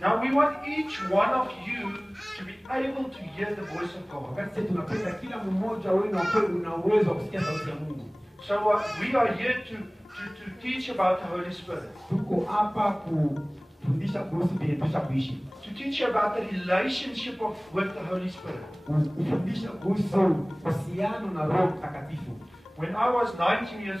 Now we want each one of you to be able to hear the voice of God. Wakati sisi tunapenda kila mmoja wenu akuwe una uwezo wa kusikia sauti ya Mungu. So uh, we are here to, to, to teach about the Holy Spirit, Tuko hapa kufundisha kuhusu vile tunapaswa kuishi, to teach about the relationship of with the Holy Spirit. Ku- kufundisha kuhusu uhusiano na Roho Mtakatifu. When I was 19 years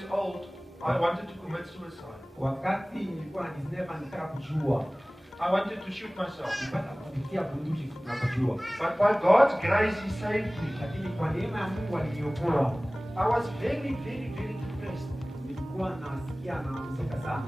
old, I wanted to commit suicide. Wakati nilikuwa na Disneyland nilitaka kujua, I wanted to shoot myself. nilipata kupitia bunduki na kujua, But by God's grace, He saved me. lakini kwa neema ya Mungu aliniokoa. I was very, very, very depressed. Nilikuwa nasikia naamseka sana,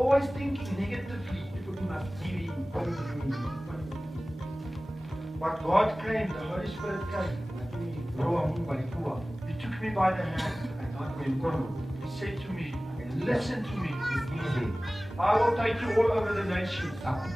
Always thinking negatively. niko tu nafikiri kwa nini mimi, kwa nini mimi? But God came, the Holy Spirit came. lakini Roho wa Mungu alikuwa He took me by the hand. akanikamata kwenye mkono, He said to me, Listen to me. I will take you all over the nations. I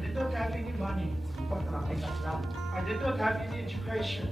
did not have any money. I did not have any education.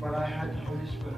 But I had the Holy Spirit.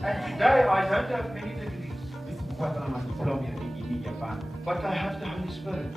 And today I don't have many degrees. But I have the Holy Spirit.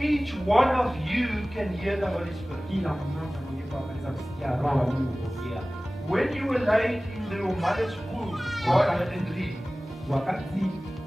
Each one of you can hear the Holy Spirit. Kila mmoja mwenye kwa anaweza kusikia Roho wa Mungu kuongea. When you were laid in your mother's womb, God had a dream. Wakati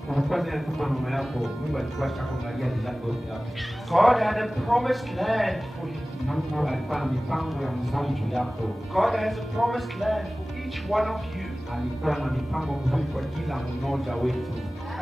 ulikuwa ndani ya tumbo la mama yako, Mungu alikuwa ashakuangalia milango yote yako. God had a promised land for you. Mungu alikuwa na mipango ya mzuri juu yako, God has a promised land for each one of you. alikuwa na mipango mzuri kwa kila mmoja wetu,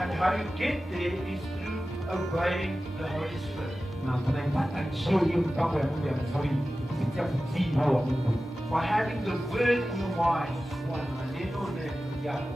And how you get there is through obeying the Holy Spirit. na tunaipata njia hiyo mipango ya Mungu ya mzuri kupitia kutii Roho wa Mungu, By having the word in your mind. kuwa na maneno ndani yako.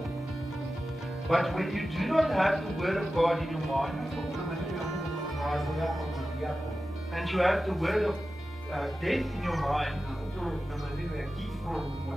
But when you do not have the word of God in your mind, Kuna maneno ya Mungu kwa mawazo yako, and you have the word of uh, death in your mind, na ukiwa na maneno ya kifo kwa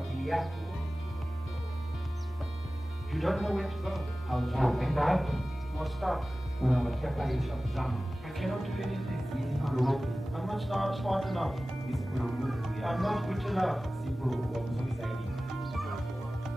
you don't know where to go. haujui unaenda wapi, You're stuck. unabakia pale ushakuzama. I cannot do anything. Siwezi fanya lolote, I'm not smart, enough. siwezi kuna nguvu I'm not good enough. sipo wa mzuri zaidi.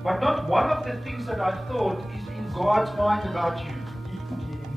But not one of the things that I thought is in God's mind about you. Kitu kile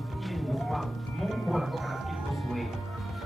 nimesema Mungu anakuwa anafikiri kuhusu wewe.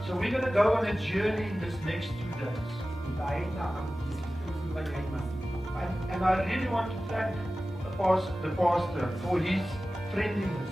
So we're going to go on a journey in this next two days. Tutaenda kujifunza ndani ya hii masiku. And, and I really want to thank the pastor, the pastor for his friendliness.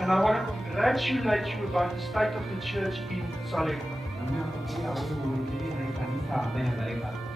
And I want to congratulate you about the state of the church in Salem.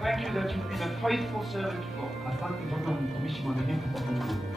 Thank you that you've been a faithful servant to God.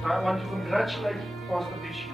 I want to congratulate Pastor Bishop.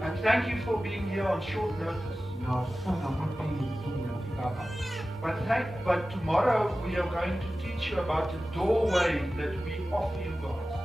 And thank you for being here on short notice. But thank, but tomorrow we are going to teach you about the doorway that we offer you guys.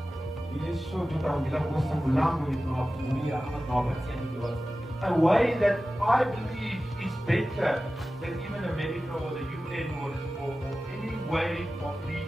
A way that I believe is better than even America or the UN or, or, or any way of me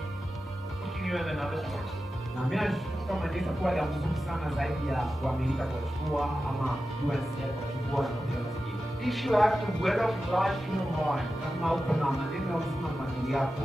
putting you in another place. Na mimi nashukuru kama inaweza kuwa ya mzuri sana zaidi ya Waamerika kuwachukua ama UNHCR kuwachukua na kupeleka mazingira. If you have the word of life in your mind, Kama uko na maneno ya uzima majili yako,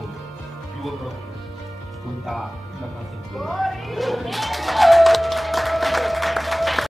you will go. Punta International.